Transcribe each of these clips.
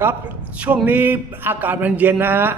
ครับช่วงนี้อากาศมันเย็นนะฮะ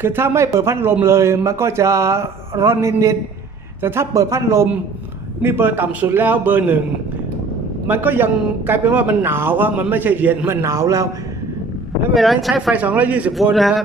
คือถ้าไม่เปิดพัดลมเลย มันก็จะร้อนนิดๆแต่ถ้าเปิดพัดลมนี่เบอร์ต่ำสุดแล้วเบอร์หนึ่งมันก็ยังกลายเป็นว่ามันหนาวครับมันไม่ใช่เย็นมันหนาวแล้ว แล้วเวลาใช้ไฟ 220 โวลต์นะฮะ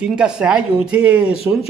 กินกระแสอยู่ที่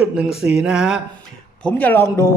0.14 นะฮะ ผมจะลองดู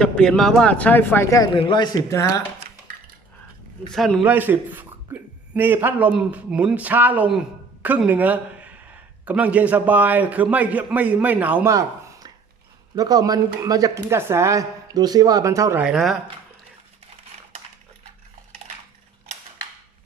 จะเปลี่ยนมาว่าใช้ไฟแค่ 110 นะฮะ ถ้าห นี่พัดลมหมุนช้าลงครึ่งหนึ่งนะกำลังเย็นสบายคือไม่ไม่ไม่หนาวมาก แล้วก็มันมันจะกินกระแสดูซิว่ามันเท่าไหร่นะฮะ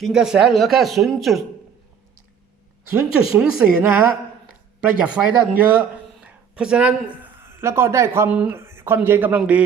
กินกระแสเหลือแค่ศูนย์จุดศูนย์จุดศูนย์สี่นะฮะประหยัดไฟได้เยอะ เพราะฉะนั้นแล้วก็ได้ความความเย็นกำลังดี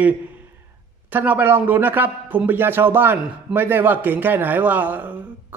ท่านเอาไปลองดูนะครับภูมิปัญญาชาวบ้านไม่ได้ว่าเก่งแค่ไหนว่า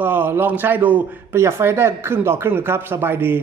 ก็ลองใช้ดูประหยัดไฟได้ครึ่งต่อครึ่งนะครับ สบายดี